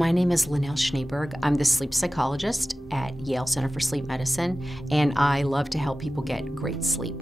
My name is Lynelle Schneeberg. I'm the sleep psychologist at Yale Center for Sleep Medicine, and I love to help people get great sleep.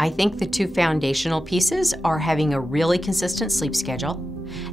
I think the two foundational pieces are having a really consistent sleep schedule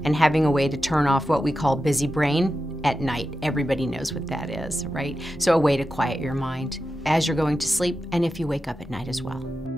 and having a way to turn off what we call busy brain at night. Everybody knows what that is, right? So, a way to quiet your mind as you're going to sleep and if you wake up at night as well.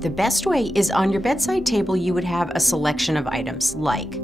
The best way is on your bedside table, you would have a selection of items like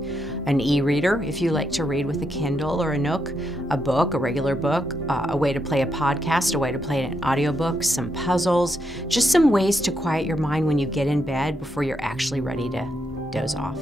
an e reader, if you like to read with a Kindle or a Nook, a book, a regular book, uh, a way to play a podcast, a way to play an audiobook, some puzzles, just some ways to quiet your mind when you get in bed before you're actually ready to doze off.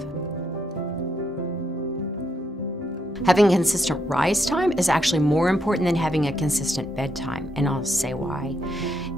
Having a consistent rise time is actually more important than having a consistent bedtime, and I'll say why.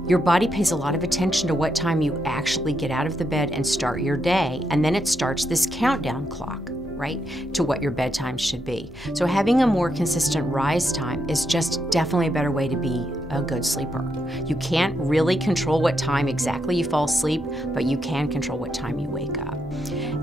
Your body pays a lot of attention to what time you actually get out of the bed and start your day, and then it starts this countdown clock right, to what your bedtime should be. So having a more consistent rise time is just definitely a better way to be a good sleeper. You can't really control what time exactly you fall asleep, but you can control what time you wake up.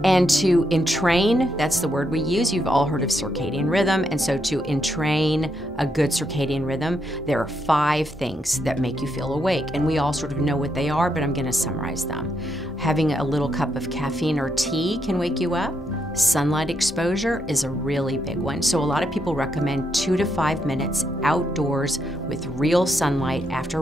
And to entrain, that's the word we use. You've all heard of circadian rhythm. And so to entrain a good circadian rhythm, there are five things that make you feel awake. And we all sort of know what they are, but I'm going to summarize them. Having a little cup of caffeine or tea can wake you up. Sunlight exposure is a really big one. So, a lot of people recommend two to five minutes outdoors with real sunlight after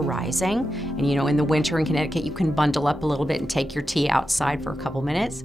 rising. And you know, in the winter in Connecticut, you can bundle up a little bit and take your tea outside for a couple minutes.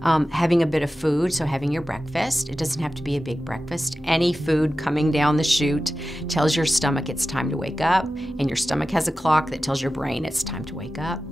Um, having a bit of food, so having your breakfast. It doesn't have to be a big breakfast. Any food coming down the chute tells your stomach it's time to wake up, and your stomach has a clock that tells your brain it's time to wake up.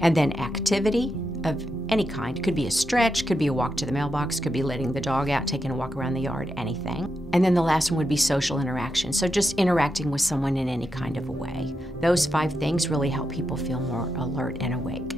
And then activity of any kind. Could be a stretch, could be a walk to the mailbox, could be letting the dog out, taking a walk around the yard, anything. And then the last one would be social interaction. So just interacting with someone in any kind of a way. Those five things really help people feel more alert and awake.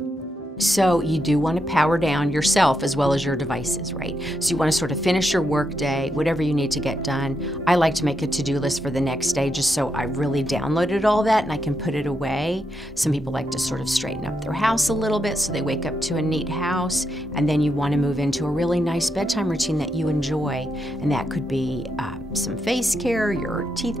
So you do want to power down yourself as well as your devices, right? So you want to sort of finish your work day, whatever you need to get done. I like to make a to-do list for the next day just so I really downloaded all that and I can put it away. Some people like to sort of straighten up their house a little bit so they wake up to a neat house and then you want to move into a really nice bedtime routine that you enjoy and that could be uh, some face care, your teeth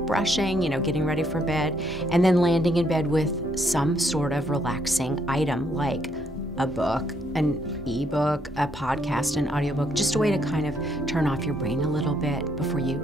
brushing, you know, getting ready for bed, and then landing in bed with some sort of relaxing item like a book, an ebook, a podcast, an audiobook, just a way to kind of turn off your brain a little bit before you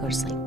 go to sleep.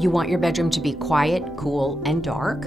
You want your bedroom to be quiet, cool, and dark.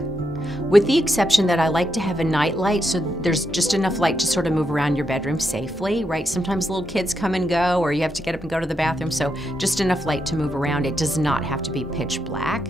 With the exception that I like to have a night light so there's just enough light to sort of move around your bedroom safely, right? Sometimes little kids come and go or you have to get up and go to the bathroom, so just enough light to move around. It does not have to be pitch black.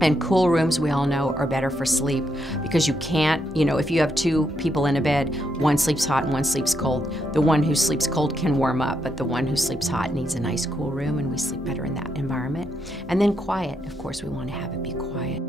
And cool rooms, we all know, are better for sleep because you can't, you know, if you have two people in a bed, one sleeps hot and one sleeps cold. The one who sleeps cold can warm up, but the one who sleeps hot needs a nice cool room, and we sleep better in that environment. And then quiet. Of course, we want to have it be quiet.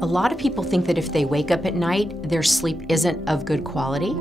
A lot of people think that if they wake up at night, their sleep isn't of good quality.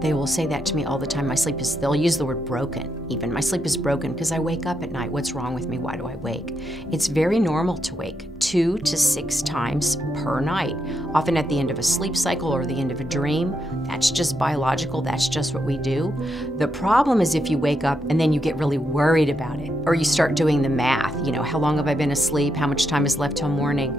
They will say that to me all the time. My sleep is, they'll use the word broken even. My sleep is broken because I wake up at night. What's wrong with me? Why do I wake? It's very normal to wake two to six times per night, often at the end of a sleep cycle or the end of a dream. That's just biological, that's just what we do. The problem is if you wake up and then you get really worried about it, or you start doing the math, you know, how long have I been asleep? How much time is left till morning?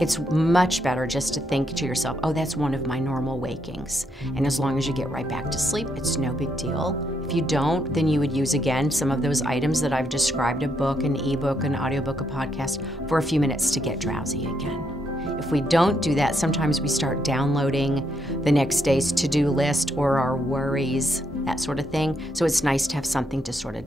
It's much better just to think to yourself, oh, that's one of my normal wakings. And as long as you get right back to sleep, it's no big deal. If you don't, then you would use again some of those items that I've described a book, an ebook, an audiobook, a podcast for a few minutes to get drowsy again. If we don't do that, sometimes we start downloading the next day's to do list or our worries, that sort of thing. So it's nice to have something to sort of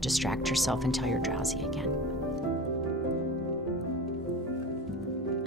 distract yourself until you're drowsy again.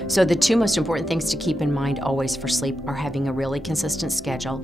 So, the two most important things to keep in mind always for sleep are having a really consistent schedule,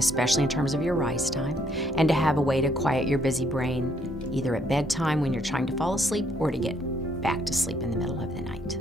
especially in terms of your rise time, and to have a way to quiet your busy brain either at bedtime when you're trying to fall asleep or to get back to sleep in the middle of the night.